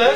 Giá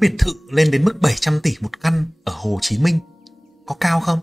biệt thự lên đến mức 700 tỷ một căn ở Hồ Chí Minh. Có cao không?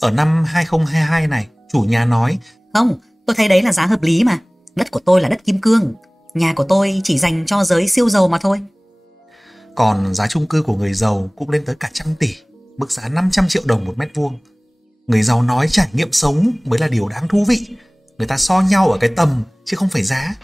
Ở năm 2022 này, chủ nhà nói Không, tôi thấy đấy là giá hợp lý mà. Đất của tôi là đất kim cương. Nhà của tôi chỉ dành cho giới siêu giàu mà thôi. Còn giá chung cư của người giàu cũng lên tới cả trăm tỷ, mức giá 500 triệu đồng một mét vuông. Người giàu nói trải nghiệm sống mới là điều đáng thú vị. Người ta so nhau ở cái tầm chứ không phải giá.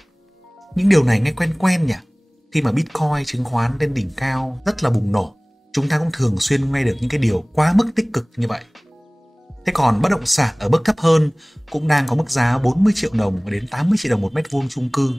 Những điều này nghe quen quen nhỉ? Khi mà Bitcoin chứng khoán lên đỉnh cao rất là bùng nổ, chúng ta cũng thường xuyên nghe được những cái điều quá mức tích cực như vậy. Thế còn bất động sản ở mức thấp hơn cũng đang có mức giá 40 triệu đồng đến 80 triệu đồng một mét vuông chung cư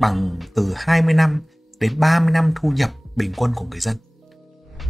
bằng từ 20 năm đến 30 năm thu nhập bình quân của người dân.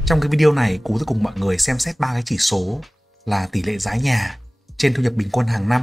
Trong cái video này, Cú sẽ cùng mọi người xem xét ba cái chỉ số là tỷ lệ giá nhà trên thu nhập bình quân hàng năm,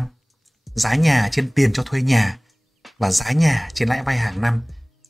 giá nhà trên tiền cho thuê nhà và giá nhà trên lãi vay hàng năm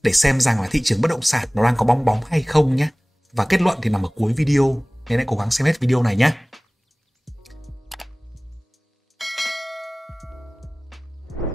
để xem rằng là thị trường bất động sản nó đang có bong bóng hay không nhé. Và kết luận thì nằm ở cuối video nên hãy cố gắng xem hết video này nhé.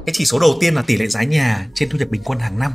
Cái chỉ số đầu tiên là tỷ lệ giá nhà trên thu nhập bình quân hàng năm.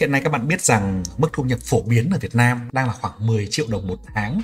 Hiện nay các bạn biết rằng mức thu nhập phổ biến ở Việt Nam đang là khoảng 10 triệu đồng một tháng.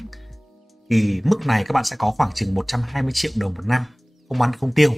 Thì mức này các bạn sẽ có khoảng chừng 120 triệu đồng một năm, không ăn không tiêu.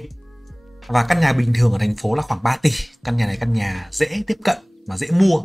Và căn nhà bình thường ở thành phố là khoảng 3 tỷ. Căn nhà này căn nhà dễ tiếp cận mà dễ mua.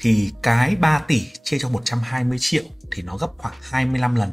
Thì cái 3 tỷ chia cho 120 triệu thì nó gấp khoảng 25 lần.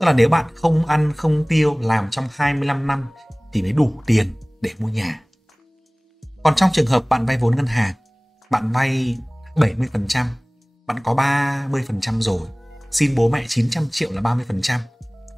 Tức là nếu bạn không ăn không tiêu làm trong 25 năm thì mới đủ tiền để mua nhà. Còn trong trường hợp bạn vay vốn ngân hàng, bạn vay 70%, bạn có 30% rồi, xin bố mẹ 900 triệu là 30%,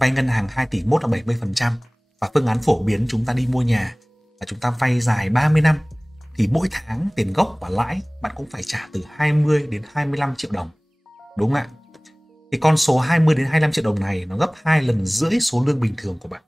vay ngân hàng 2 tỷ mốt là 70%, và phương án phổ biến chúng ta đi mua nhà là chúng ta vay dài 30 năm thì mỗi tháng tiền gốc và lãi bạn cũng phải trả từ 20 đến 25 triệu đồng. Đúng không ạ? Thì con số 20 đến 25 triệu đồng này nó gấp hai lần rưỡi số lương bình thường của bạn.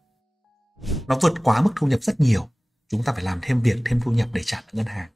Nó vượt quá mức thu nhập rất nhiều chúng ta phải làm thêm việc thêm thu nhập để trả nợ ngân hàng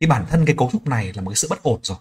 thì bản thân cái cấu trúc này là một cái sự bất ổn rồi.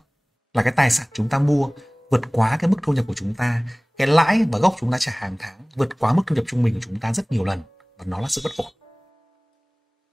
Là cái tài sản chúng ta mua vượt quá cái mức thu nhập của chúng ta, cái lãi và gốc chúng ta trả hàng tháng vượt quá mức thu nhập trung bình của chúng ta rất nhiều lần và nó là sự bất ổn.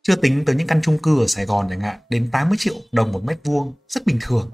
Chưa tính tới những căn chung cư ở Sài Gòn chẳng hạn, đến 80 triệu đồng một mét vuông, rất bình thường.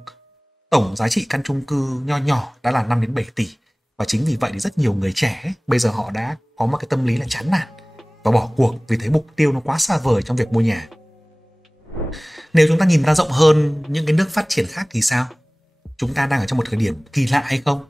Tổng giá trị căn chung cư nho nhỏ đã là 5 đến 7 tỷ và chính vì vậy thì rất nhiều người trẻ bây giờ họ đã có một cái tâm lý là chán nản và bỏ cuộc vì thấy mục tiêu nó quá xa vời trong việc mua nhà. Nếu chúng ta nhìn ra rộng hơn những cái nước phát triển khác thì sao? Chúng ta đang ở trong một thời điểm kỳ lạ hay không?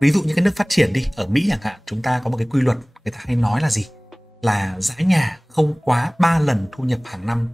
Ví dụ như cái nước phát triển đi, ở Mỹ chẳng hạn, chúng ta có một cái quy luật người ta hay nói là gì? Là giá nhà không quá 3 lần thu nhập hàng năm.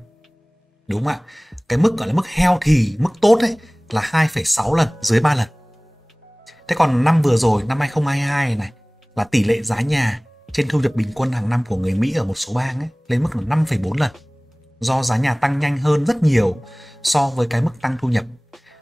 Đúng không ạ? Cái mức gọi là mức heo thì mức tốt ấy là 2,6 lần, dưới 3 lần. Thế còn năm vừa rồi, năm 2022 này là tỷ lệ giá nhà trên thu nhập bình quân hàng năm của người Mỹ ở một số bang ấy lên mức là 5,4 lần do giá nhà tăng nhanh hơn rất nhiều so với cái mức tăng thu nhập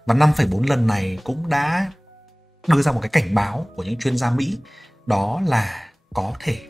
và 5,4 lần này cũng đã đưa ra một cái cảnh báo của những chuyên gia Mỹ đó là có thể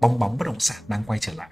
bong bóng bất động sản đang quay trở lại.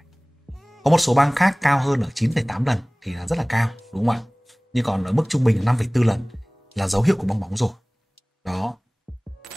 Có một số bang khác cao hơn ở 9,8 lần thì là rất là cao đúng không ạ? Nhưng còn ở mức trung bình là 5,4 lần là dấu hiệu của bong bóng rồi. Đó.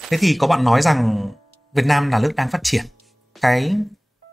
Thế thì có bạn nói rằng Việt Nam là nước đang phát triển cái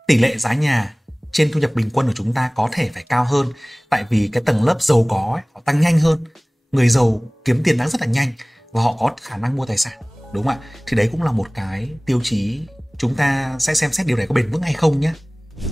tỷ lệ giá nhà trên thu nhập bình quân của chúng ta có thể phải cao hơn. Tại vì cái tầng lớp giàu có ấy, họ tăng nhanh hơn. Người giàu kiếm tiền đang rất là nhanh và họ có khả năng mua tài sản đúng không ạ? Thì đấy cũng là một cái tiêu chí chúng ta sẽ xem xét điều này có bền vững hay không nhé.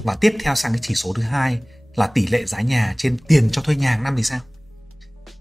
Và tiếp theo sang cái chỉ số thứ hai là tỷ lệ giá nhà trên tiền cho thuê nhà hàng năm thì sao?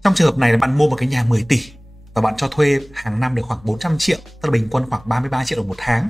Trong trường hợp này là bạn mua một cái nhà 10 tỷ và bạn cho thuê hàng năm được khoảng 400 triệu tức là bình quân khoảng 33 triệu đồng một tháng.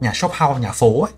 Nhà shop house nhà phố ấy,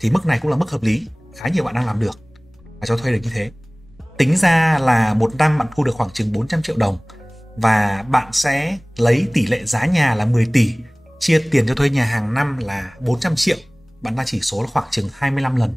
thì mức này cũng là mức hợp lý khá nhiều bạn đang làm được. Và cho thuê được như thế. Tính ra là một năm bạn thu được khoảng chừng 400 triệu đồng và bạn sẽ lấy tỷ lệ giá nhà là 10 tỷ chia tiền cho thuê nhà hàng năm là 400 triệu. Bạn ra chỉ số là khoảng chừng 25 lần.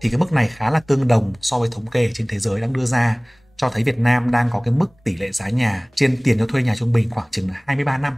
Thì cái mức này khá là tương đồng so với thống kê trên thế giới đang đưa ra cho thấy Việt Nam đang có cái mức tỷ lệ giá nhà trên tiền cho thuê nhà trung bình khoảng chừng là 23 năm.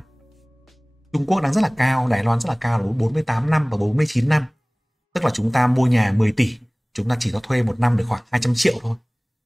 Trung Quốc đang rất là cao, Đài Loan rất là cao là 48 năm và 49 năm. Tức là chúng ta mua nhà 10 tỷ, chúng ta chỉ có thuê một năm được khoảng 200 triệu thôi.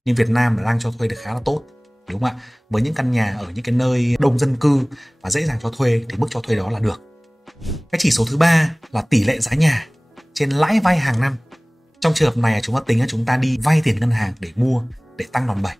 Nhưng Việt Nam là đang cho thuê được khá là tốt. Đúng không ạ? Với những căn nhà ở những cái nơi đông dân cư và dễ dàng cho thuê thì mức cho thuê đó là được. Cái chỉ số thứ ba là tỷ lệ giá nhà trên lãi vay hàng năm trong trường hợp này chúng ta tính là chúng ta đi vay tiền ngân hàng để mua, để tăng đòn bẩy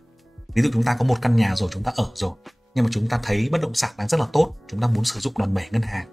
ví dụ chúng ta có một căn nhà rồi, chúng ta ở rồi, nhưng mà chúng ta thấy bất động sản đang rất là tốt, chúng ta muốn sử dụng đòn bẩy ngân hàng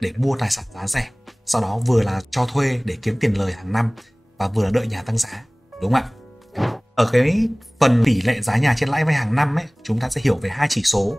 để mua tài sản giá rẻ, sau đó vừa là cho thuê để kiếm tiền lời hàng năm và vừa là đợi nhà tăng giá đúng không ạ ở cái phần tỷ lệ giá nhà trên lãi vay hàng năm ấy chúng ta sẽ hiểu về hai chỉ số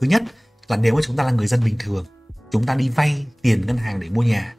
thứ nhất là nếu mà chúng ta là người dân bình thường chúng ta đi vay tiền ngân hàng để mua nhà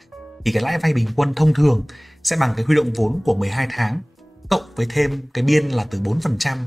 thì cái lãi vay bình quân thông thường sẽ bằng cái huy động vốn của 12 tháng cộng với thêm cái biên là từ 4%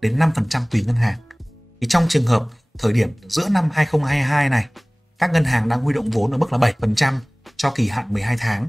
đến 5% tùy ngân hàng. Thì trong trường hợp thời điểm giữa năm 2022 này, các ngân hàng đang huy động vốn ở mức là 7% cho kỳ hạn 12 tháng.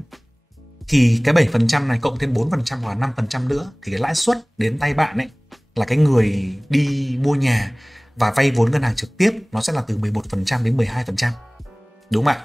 Thì cái 7% này cộng thêm 4% hoặc 5% nữa thì cái lãi suất đến tay bạn ấy là cái người đi mua nhà và vay vốn ngân hàng trực tiếp nó sẽ là từ 11% đến 12%. Đúng không ạ?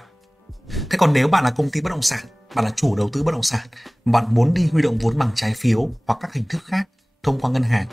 Thế còn nếu bạn là công ty bất động sản, bạn là chủ đầu tư bất động sản, bạn muốn đi huy động vốn bằng trái phiếu hoặc các hình thức khác thông qua ngân hàng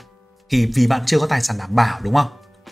thì vì bạn chưa có tài sản đảm bảo đúng không?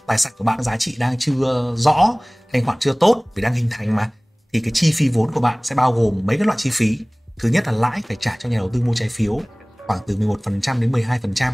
Tài sản của bạn giá trị đang chưa rõ, thanh khoản chưa tốt vì đang hình thành mà thì cái chi phí vốn của bạn sẽ bao gồm mấy cái loại chi phí. Thứ nhất là lãi phải trả cho nhà đầu tư mua trái phiếu khoảng từ 11% đến 12%,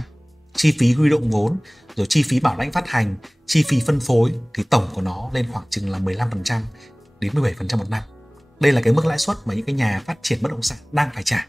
chi phí huy động vốn, rồi chi phí bảo lãnh phát hành, chi phí phân phối thì tổng của nó lên khoảng chừng là 15% đến 17% một năm. Đây là cái mức lãi suất mà những cái nhà phát triển bất động sản đang phải trả.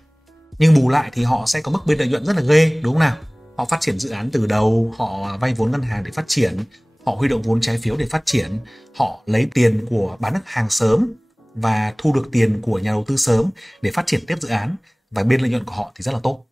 Nhưng bù lại thì họ sẽ có mức biên lợi nhuận rất là ghê, đúng không nào? Họ phát triển dự án từ đầu, họ vay vốn ngân hàng để phát triển, họ huy động vốn trái phiếu để phát triển, họ lấy tiền của bán đất hàng sớm và thu được tiền của nhà đầu tư sớm để phát triển tiếp dự án và biên lợi nhuận của họ thì rất là tốt.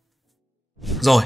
Rồi,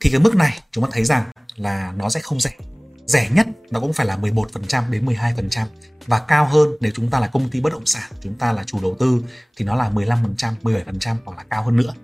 thì cái mức này chúng ta thấy rằng là nó sẽ không rẻ rẻ nhất nó cũng phải là 11% đến 12% và cao hơn nếu chúng ta là công ty bất động sản, chúng ta là chủ đầu tư thì nó là 15%, 17% hoặc là cao hơn nữa.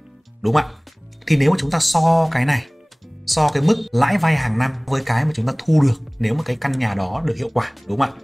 Đúng không ạ? Thì nếu mà chúng ta so cái này, so cái mức lãi vay hàng năm với cái mà chúng ta thu được nếu mà cái căn nhà đó được hiệu quả, đúng không ạ?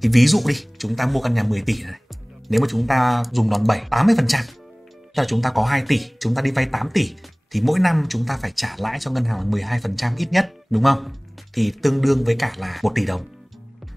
Thì ví dụ đi, chúng ta mua căn nhà 10 tỷ này. Nếu mà chúng ta dùng đòn bẩy 80%, tức là chúng ta có 2 tỷ, chúng ta đi vay 8 tỷ thì mỗi năm chúng ta phải trả lãi cho ngân hàng 12% ít nhất, đúng không? thì tương đương với cả là 1 tỷ đồng.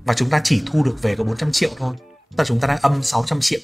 Và chúng ta chỉ thu được về có 400 triệu thôi. Tức là chúng ta đang âm 600 triệu.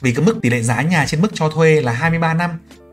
Vì cái mức tỷ lệ giá nhà trên mức cho thuê là 23 năm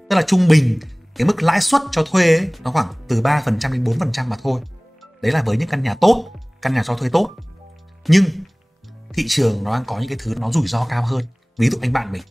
tức là trung bình cái mức lãi suất cho thuê ấy, nó khoảng từ 3% đến 4% mà thôi. Đấy là với những căn nhà tốt căn nhà cho thuê tốt. Nhưng thị trường nó đang có những cái thứ nó rủi ro cao hơn. Ví dụ anh bạn mình,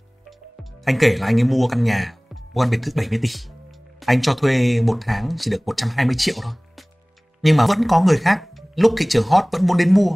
anh kể là anh ấy mua căn nhà mua căn biệt thự 70 tỷ. Anh cho thuê một tháng chỉ được 120 triệu thôi. Nhưng mà vẫn có người khác, lúc thị trường hot vẫn muốn đến mua.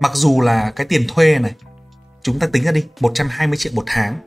Mặc dù là cái tiền thuê này, chúng ta tính ra đi 120 triệu một tháng.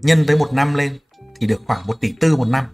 Nhân với một năm lên thì được khoảng 1 tỷ tư một năm.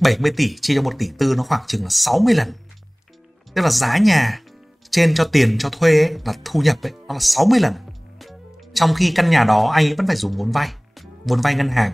70 tỷ chia cho 1 tỷ tư nó khoảng chừng là 60 lần. Tức là giá nhà trên cho tiền cho thuê ấy, là thu nhập ấy nó là 60 lần. Trong khi căn nhà đó anh ấy vẫn phải dùng vốn vay vốn vay ngân hàng.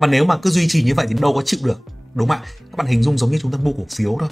Và nếu mà cứ duy trì như vậy thì đâu có chịu được đúng không ạ? Các bạn hình dung giống như chúng ta mua cổ phiếu thôi.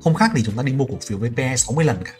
Không khác thì chúng ta đi mua cổ phiếu với PE 60 lần cả.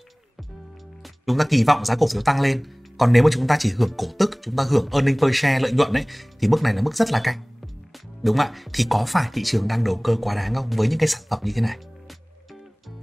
Chúng ta kỳ vọng giá cổ phiếu tăng lên. Còn nếu mà chúng ta chỉ hưởng cổ tức chúng ta hưởng earning per share lợi nhuận đấy thì mức này là mức rất là cạnh đúng không ạ? Thì có phải thị trường đang đầu cơ quá đáng không? Với những cái sản phẩm như thế này.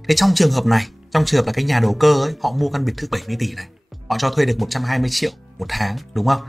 Thế trong trường hợp này trong trường hợp là cái nhà đầu cơ ấy họ mua căn biệt thự 70 tỷ này họ cho thuê được 120 triệu một tháng đúng không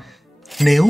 nếu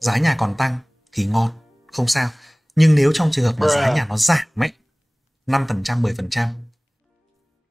giá nhà còn tăng thì ngon không sao nhưng nếu trong trường hợp mà giá nhà nó giảm ấy 5%, 10%.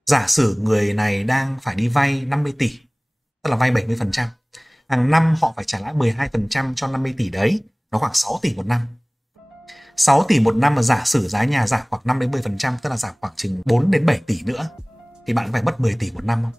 Giả sử người này đang phải đi vay 50 tỷ, tức là vay 70%. Hàng năm họ phải trả lãi 12% cho 50 tỷ đấy, nó khoảng 6 tỷ một năm. 6 tỷ một năm mà giả sử giá nhà giảm khoảng 5 đến 10%, tức là giảm khoảng chừng 4 đến 7 tỷ nữa thì bạn phải mất 10 tỷ một năm không?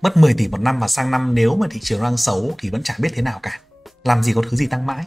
Mất 10 tỷ một năm và sang năm nếu mà thị trường đang xấu thì vẫn chẳng biết thế nào cả. Làm gì có thứ gì tăng mãi.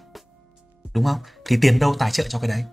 Đúng không? Thì tiền đâu tài trợ cho cái đấy?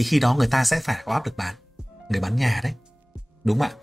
thì khi đó người ta sẽ phải có áp lực bán người bán nhà đấy đúng không ạ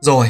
rồi,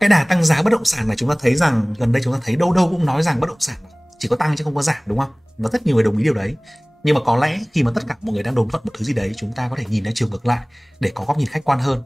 cái đà tăng giá bất động sản này chúng ta thấy rằng gần đây chúng ta thấy đâu đâu cũng nói rằng bất động sản chỉ có tăng chứ không có giảm, đúng không và rất nhiều người đồng ý điều đấy nhưng mà có lẽ khi mà tất cả mọi người đang đồn thuận một thứ gì đấy, chúng ta có thể nhìn ra chiều ngược lại để có góc nhìn khách quan hơn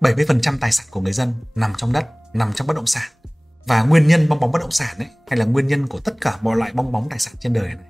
70% tài sản của người dân nằm trong đất, nằm trong bất động sản. Và nguyên nhân bong bóng bất động sản ấy, hay là nguyên nhân của tất cả mọi loại bong bóng tài sản trên đời này,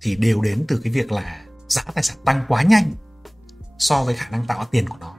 thì đều đến từ cái việc là giá tài sản tăng quá nhanh so với khả năng tạo tiền của nó.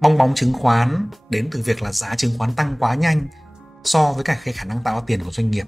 Bong bóng chứng khoán đến từ việc là giá chứng khoán tăng quá nhanh so với cả cái khả năng tạo tiền của doanh nghiệp.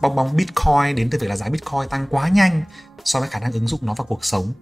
Bong bóng bitcoin đến từ việc là giá bitcoin tăng quá nhanh so với khả năng ứng dụng nó vào cuộc sống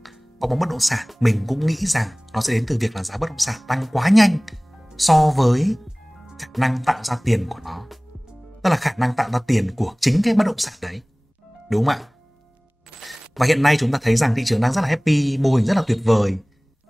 có bóng bất động sản, mình cũng nghĩ rằng nó sẽ đến từ việc là giá bất động sản tăng quá nhanh so với khả năng tạo ra tiền của nó. Tức là khả năng tạo ra tiền của chính cái bất động sản đấy, đúng không ạ? Và hiện nay chúng ta thấy rằng thị trường đang rất là happy, mô hình rất là tuyệt vời.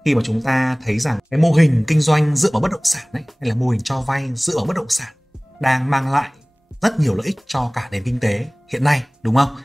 Khi mà chúng ta thấy rằng cái mô hình kinh doanh dựa vào bất động sản ấy, hay là mô hình cho vay dựa vào bất động sản đang mang lại rất nhiều lợi ích cho cả nền kinh tế hiện nay, đúng không?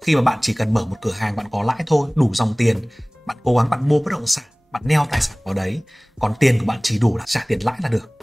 Khi mà bạn chỉ cần mở một cửa hàng, bạn có lãi thôi, đủ dòng tiền bạn cố gắng bạn mua bất động sản, bạn neo tài sản vào đấy, còn tiền của bạn chỉ đủ là trả tiền lãi là được.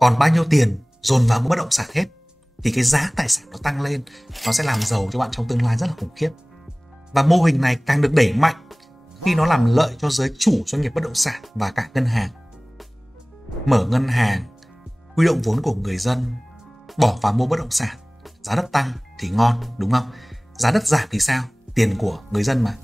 Còn bao nhiêu tiền dồn vào mua bất động sản hết, thì cái giá tài sản nó tăng lên, nó sẽ làm giàu cho bạn trong tương lai rất là khủng khiếp. Và mô hình này càng được đẩy mạnh khi nó làm lợi cho giới chủ doanh nghiệp bất động sản và cả ngân hàng. Mở ngân hàng, huy động vốn của người dân, bỏ vào mua bất động sản. Giá đất tăng thì ngon, đúng không? Giá đất giảm thì sao? Tiền của người dân mà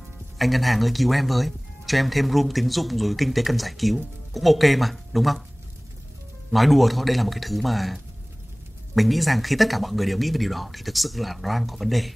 anh ngân hàng ơi cứu em với. Cho em thêm room tín dụng rồi kinh tế cần giải cứu. Cũng ok mà đúng không? Nói đùa thôi đây là một cái thứ mà mình nghĩ rằng khi tất cả mọi người đều nghĩ về điều đó thì thực sự là nó đang có vấn đề.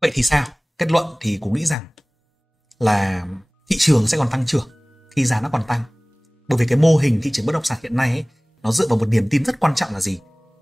Vậy thì sao? Kết luận thì cũng nghĩ rằng là thị trường sẽ còn tăng trưởng khi giá nó còn tăng. Bởi vì cái mô hình thị trường bất động sản hiện nay ấy, nó dựa vào một niềm tin rất quan trọng là gì?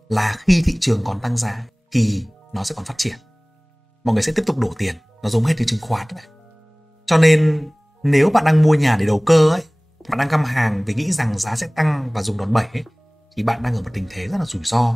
Là khi thị trường còn tăng giá thì nó sẽ còn phát triển. Mọi người sẽ tiếp tục đổ tiền nó giống hết như chứng khoán này. Cho nên nếu bạn đang mua nhà để đầu cơ ấy bạn đang găm hàng vì nghĩ rằng giá sẽ tăng và dùng đòn bẩy ấy, thì bạn đang ở một tình thế rất là rủi ro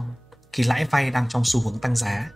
khi lãi vay đang trong xu hướng tăng giá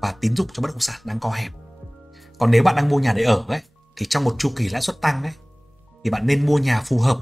và tín dụng cho bất động sản đang co hẹp. Còn nếu bạn đang mua nhà để ở ấy thì trong một chu kỳ lãi suất tăng ấy thì bạn nên mua nhà phù hợp.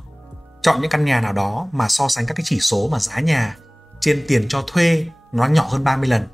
Chọn những căn nhà nào đó mà so sánh các cái chỉ số mà giá nhà trên tiền cho thuê nó nhỏ hơn 30 lần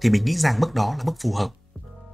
thì mình nghĩ rằng mức đó là mức phù hợp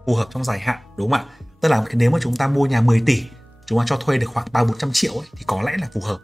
phù hợp trong dài hạn đúng không ạ? Tức là nếu mà chúng ta mua nhà 10 tỷ chúng ta cho thuê được khoảng ba bốn trăm triệu ấy, thì có lẽ là phù hợp.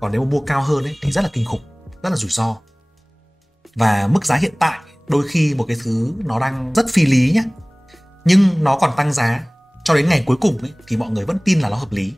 Còn nếu mà mua cao hơn ấy, thì rất là kinh khủng rất là rủi ro. Và mức giá hiện tại đôi khi một cái thứ nó đang rất phi lý nhé nhưng nó còn tăng giá cho đến ngày cuối cùng ấy, thì mọi người vẫn tin là nó hợp lý.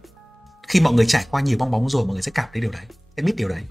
Khi mọi người trải qua nhiều bong bóng rồi mọi người sẽ cảm thấy điều đấy sẽ biết điều đấy.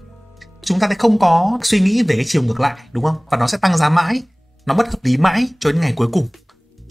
Chúng ta sẽ không có suy nghĩ về cái chiều ngược lại đúng không? Và nó sẽ tăng giá mãi nó bất hợp lý mãi cho đến ngày cuối cùng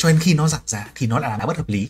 cho đến khi nó giảm giá thì nó lại là bất hợp lý.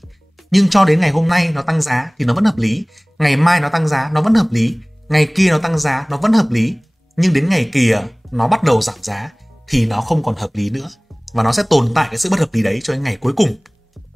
Nhưng cho đến ngày hôm nay nó tăng giá thì nó vẫn hợp lý. Ngày mai nó tăng giá nó vẫn hợp lý. Ngày kia nó tăng giá nó vẫn hợp lý. Nhưng đến ngày kia nó bắt đầu giảm giá thì nó không còn hợp lý nữa. Và nó sẽ tồn tại cái sự bất hợp lý đấy cho đến ngày cuối cùng.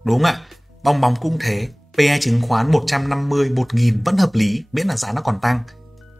Đúng không ạ? Bong bóng cũng thế. PE chứng khoán 150, 1000 vẫn hợp lý miễn là giá nó còn tăng.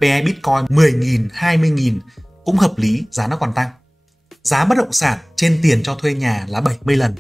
PE Bitcoin 10.000, 20.000 cũng hợp lý, giá nó còn tăng. Giá bất động sản trên tiền cho thuê nhà là 70 lần.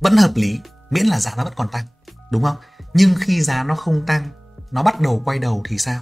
Vẫn hợp lý, miễn là giá nó vẫn còn tăng. Đúng không? Nhưng khi giá nó không tăng, nó bắt đầu quay đầu thì sao?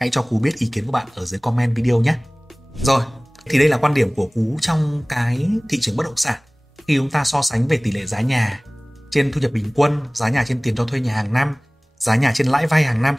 Hãy cho Cú biết ý kiến của bạn ở dưới comment video nhé. Rồi, thì đây là quan điểm của Cú trong cái thị trường bất động sản. Khi chúng ta so sánh về tỷ lệ giá nhà trên thu nhập bình quân, giá nhà trên tiền cho thuê nhà hàng năm, giá nhà trên lãi vay hàng năm.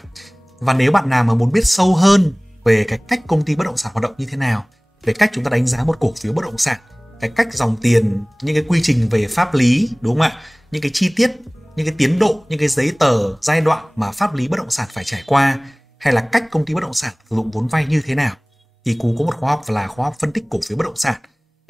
Và nếu bạn nào mà muốn biết sâu hơn về cái cách công ty bất động sản hoạt động như thế nào, về cách chúng ta đánh giá một cổ phiếu bất động sản, cái cách dòng tiền, những cái quy trình về pháp lý, đúng không ạ? Những cái chi tiết, những cái tiến độ, những cái giấy tờ, giai đoạn mà pháp lý bất động sản phải trải qua hay là cách công ty bất động sản sử dụng vốn vay như thế nào thì cú có một khóa học là khóa học phân tích cổ phiếu bất động sản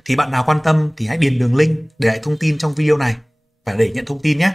thì bạn nào quan tâm thì hãy điền đường link để lại thông tin trong video này và để nhận thông tin nhé